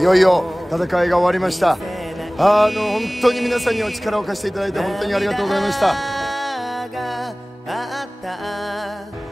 いよいよ戦いが終わりました。あの本当に皆さんにお力を貸していただいて本当にありがとうございました。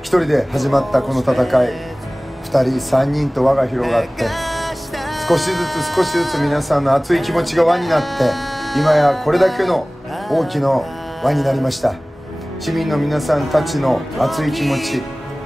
一人で始まったこの戦い2人3人と輪が広がって少しずつ少しずつ皆さんの熱い気持ちが輪になって今やこれだけの大きな輪になりました。市民の皆さんたちの熱い気持ち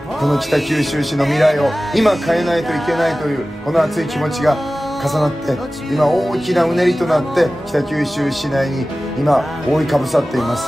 この北九州市の未来を今変えないといけないというこの熱い気持ちが重なって今大きなうねりとなって北九州市内に今覆いかぶさっています。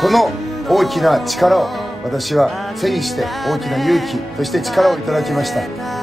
この大きな力を私は背にして大きな勇気そして力をいただきました。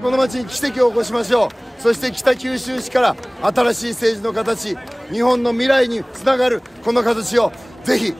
この町に奇跡を起こしましょう。そして北九州市から新しい政治の形日本の未来につながるこの形をぜひ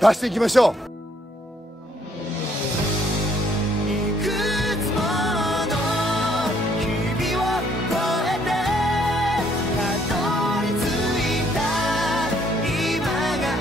出していきましょう。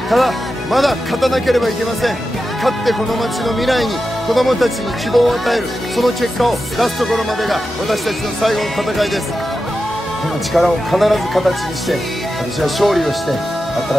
ただまだ勝たなければいけません。勝ってこの町の未来に子どもたちに希望を与えるその結果を出すところまでが私たちの最後の戦いです。この力を必ず形にして私は勝利をして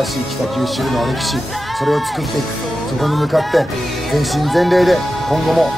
新しい北九州の歴史それを作っていく。そこに向かって全身全霊で今後も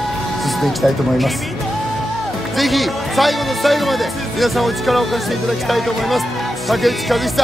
進んでいきたいと思います。ぜひ最後の最後まで皆さんお力を貸していただきたいと思います。竹内和久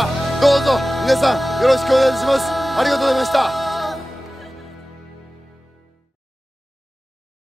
どうぞ皆さんよろしくお願いします。ありがとうございました